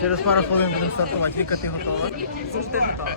Через пару хвилин будемо стартувати. Віка, ти готова? Завжди готова.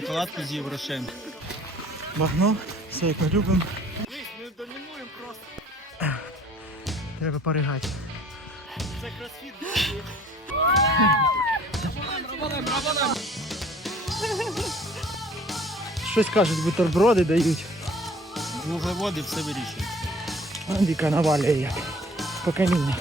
Шоколадку з Єврошем. Багно, все як ми любимо. Ми домінуємо просто. Треба поригати. Це кросфіт. Щось кажуть, бутерброди дають. Вуглеводи все вирішують. Віка навалює. По каміннях.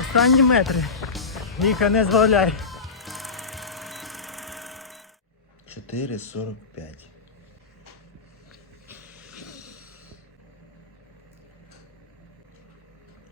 Останні метри. Віка, не зваляй. 4,45.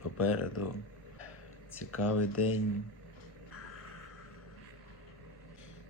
Попереду цікавий день.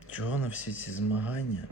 Чого на всі ці змагання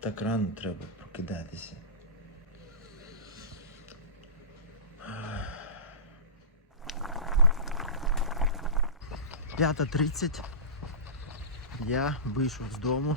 так рано треба прокидатися? П'ята тридцять. Я вийшов з дому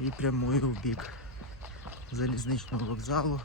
і прямую в бік залізничного вокзалу.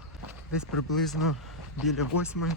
Десь приблизно біля восьми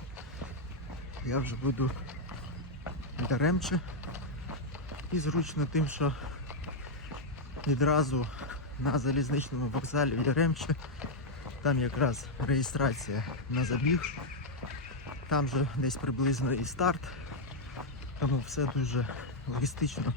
я вже буду в Яремче. І зручно тим, що відразу на залізничному вокзалі в Яремче там якраз реєстрація на забіг. Там же десь приблизно і старт. Тому все дуже логістично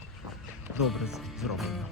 добре зроблено.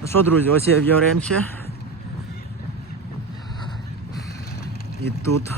Ну що, друзі, ось я в Яремче. І тут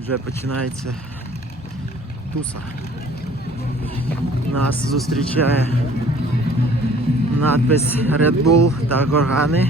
вже починається туса. Нас зустрічає надпис Red Bull та Горгани.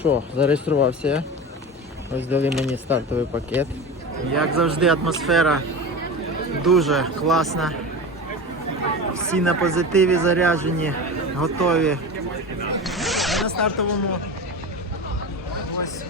Що, зареєструвався я. Ось дали мені стартовий пакет. Як завжди, атмосфера дуже класна. Всі на позитиві заряджені, готові на стартовому. Ось.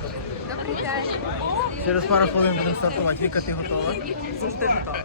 Через пару хвилин будемо стартувати. Віка, ти готова? Завжди готова.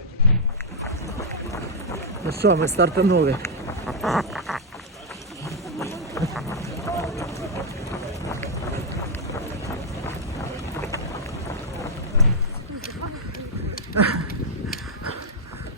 Ну що, ми стартанули.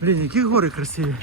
Блін, які гори красиві.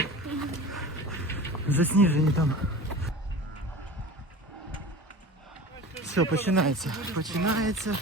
Засніжені там. Все, починається. Починається.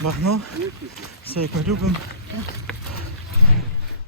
Багно. Все як ми любимо.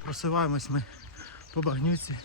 Просуваємось ми по багнюці.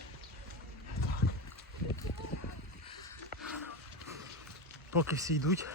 Поки всі йдуть.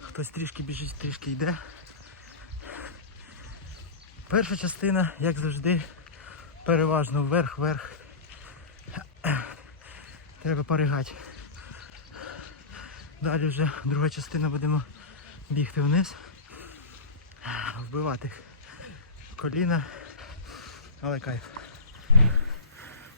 Хтось трішки біжить, трішки йде. Перша частина, як завжди, переважно вверх-вверх. Треба поригати. Далі вже друга частина будемо бігти вниз, вбивати коліна, але кайф.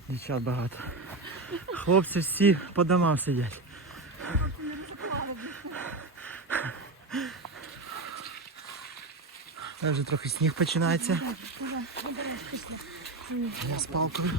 Дівчат багато. Хлопці всі по домам сидять. Там вже трохи сніг починається. Я з палкою.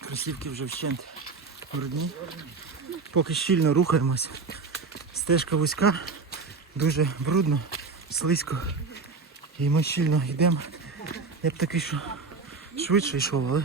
Кросівки вже вщент брудні. Поки щільно рухаємось. Стежка вузька, дуже брудно, слизько. І ми щільно йдемо. Я б такий, що швидше йшов, але.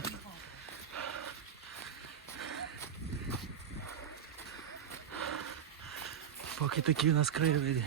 Поки такі у нас краєвиди.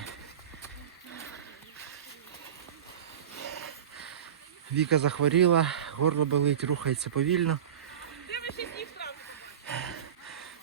Віка захворіла, горло болить, рухається повільно.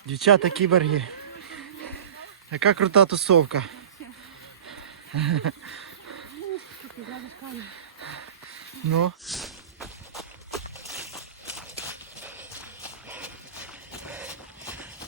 Дівчата кіборги. Яка крута тусовка. Ну.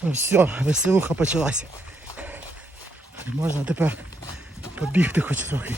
Ну все, веселуха почалася. Можна тепер побігти хоч трохи.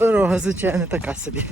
Дорога, звичайно, така собі.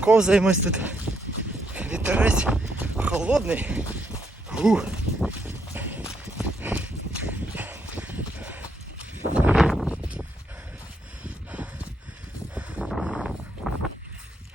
Ковзаємось тут. Вітерець холодний. Ух.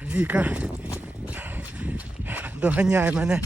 Віка доганяє мене.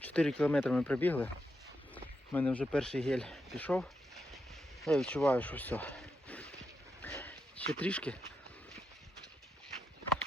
4 кілометри ми пробігли. У мене вже перший гель пішов. Я відчуваю, що все. Ще трішки.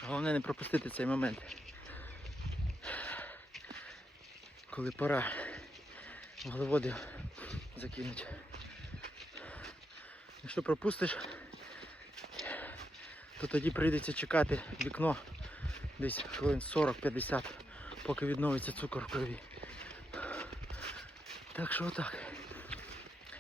Головне не пропустити цей момент. Коли пора вуглеводів закинути. Якщо пропустиш, то тоді прийдеться чекати вікно десь хвилин 40-50, поки відновиться цукор в крові. Так що отак.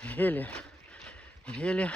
Гелі. Гелі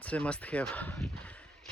це must have.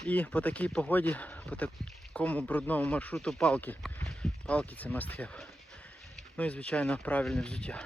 І по такій погоді, по такому брудному маршруту палки. Палки це must have. Ну і звичайно правильне взуття.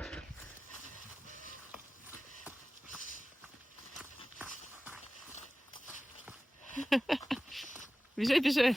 Біжи, біжи.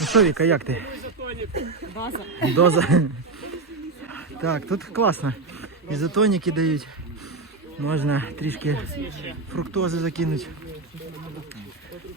Ну що, Віка, як ти? База. Доза. Так, тут класно. Ізотоніки дають. Можна трішки фруктози закинути.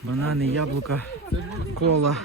Банани, яблука, кола.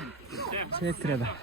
Все як треба.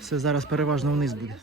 Все зараз переважно вниз буде.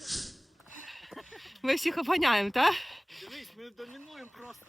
Ми всіх обганяємо, так? Дивись, ми домінуємо просто.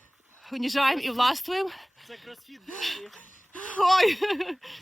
Уніжаємо і властвуємо. Це кросфіт, Ой!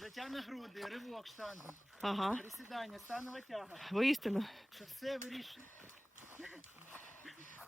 затягне груди, ривок штанги, Ага, присідання, станова тяга. воістину. Що все вирішує.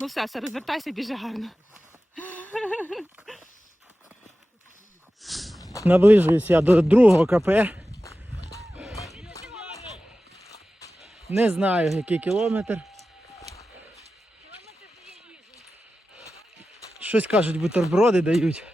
Ну все, все, розвертайся, біжи гарно. Наближуюсь я до другого КП. Не знаю який кілометр. Щось кажуть, бутерброди дають.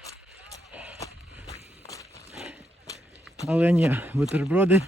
Але ні, бутерброди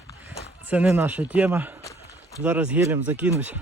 це не наша тема. Зараз гелем закинусь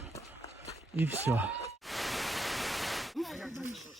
і все.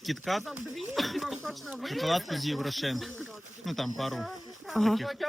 Кіткат. Шоколадку з'їв Рошен. Ну там пару. Ага. таких.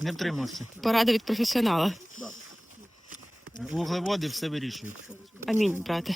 Не втримався. Порада від професіонала. Вуглеводи все вирішують. Амінь, брате.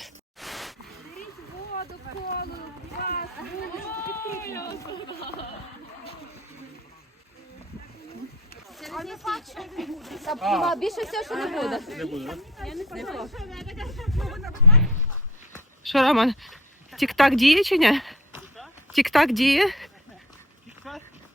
Та більше все, що не буде. Що, Роман? Тік-так діє чи ні? Тік-так діє?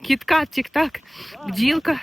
Кіткат, тік-так. Бділка.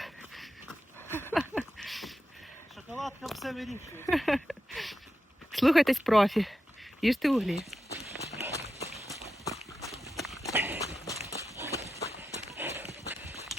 Шоколадка все вирішує. Слухайтесь профі. Їжте углі.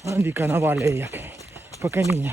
Вон Віка навалює як по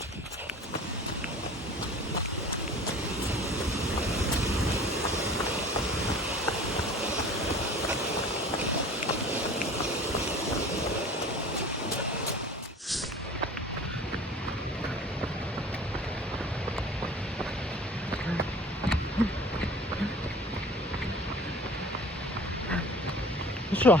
що,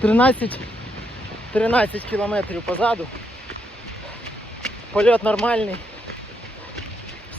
13, 13 кілометрів позаду. Польот нормальний.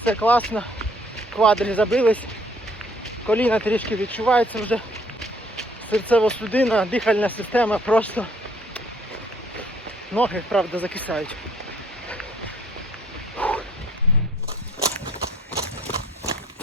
Все класно. Квадрі забились. Коліна трішки відчуваються вже. Серцево-судинна, дихальна система просто. Ноги, правда, закисають.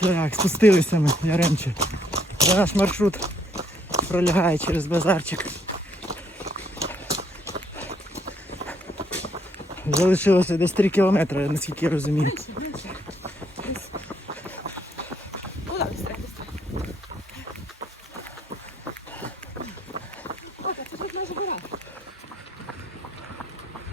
Так, спустилися ми, Яремче. Це наш маршрут пролягає через базарчик. Залишилося десь 3 кілометри, наскільки я розумію.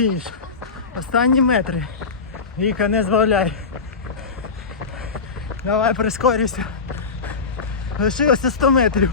Фініш. Останні метри. Віка, не зваляй. Давай прискорюйся. Лишилося 100 метрів.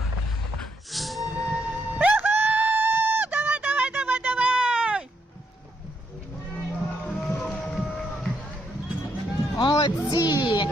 Давай, давай, давай, давай! Молодці!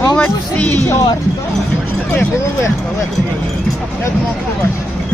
Молодці! Ні, було легко, легко. Я думав, що важче.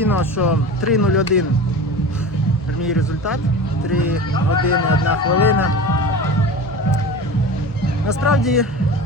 офіційно, що 3.01 мій результат. 3 години 1 хвилина. Насправді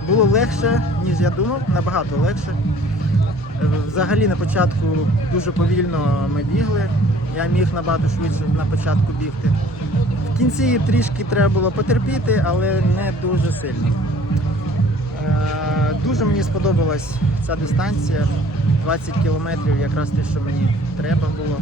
було легше, ніж я думав, набагато легше. Взагалі на початку дуже повільно ми бігли. Я міг набагато швидше на початку бігти. В кінці трішки треба було потерпіти, але не дуже сильно. Е, Дуже мені сподобалась ця дистанція. 20 кілометрів, якраз те, що мені треба було.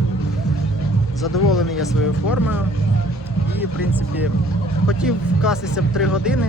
Задоволений я своєю формою. І, в принципі, хотів вкластися в 3 години.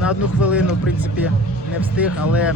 На одну хвилину, в принципі, не встиг, але е,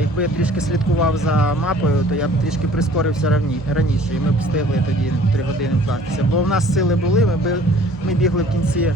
якби я трішки слідкував за мапою, то я б трішки прискорився равні- раніше, і ми б встигли тоді в 3 години вкластися. Бо в нас сили були, ми, би- ми бігли в кінці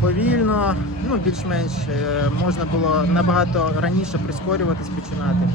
повільно, ну більш-менш е, можна було набагато раніше прискорюватись, починати.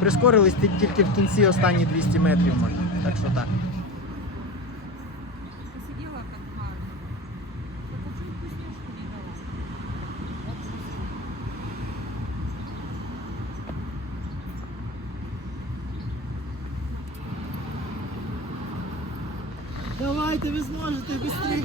Прискорились ті- тільки в кінці останні 200 метрів можна. Так що так. Давайте, ви зможете, швидше.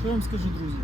Що я вам скажу, друзі?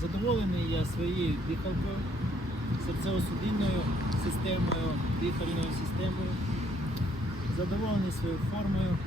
Задоволений я своєю дихалкою, серцево-судинною системою, дихальною системою. Задоволений своєю формою.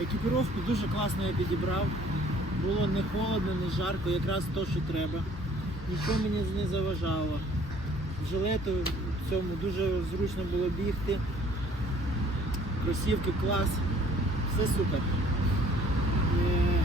Екіпіровку дуже класно я підібрав. Було не холодно, не жарко, якраз то, що треба. Нічого мені не заважало. В жилету в цьому дуже зручно було бігти. Кросівки клас. Все супер. Е,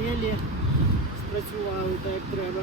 Єлі спрацювали так, як треба.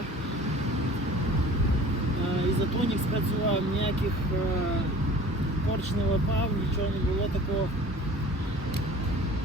Е, Ізотонік спрацював, ніяких корч порч не лапав, нічого не було такого.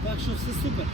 Так що все супер.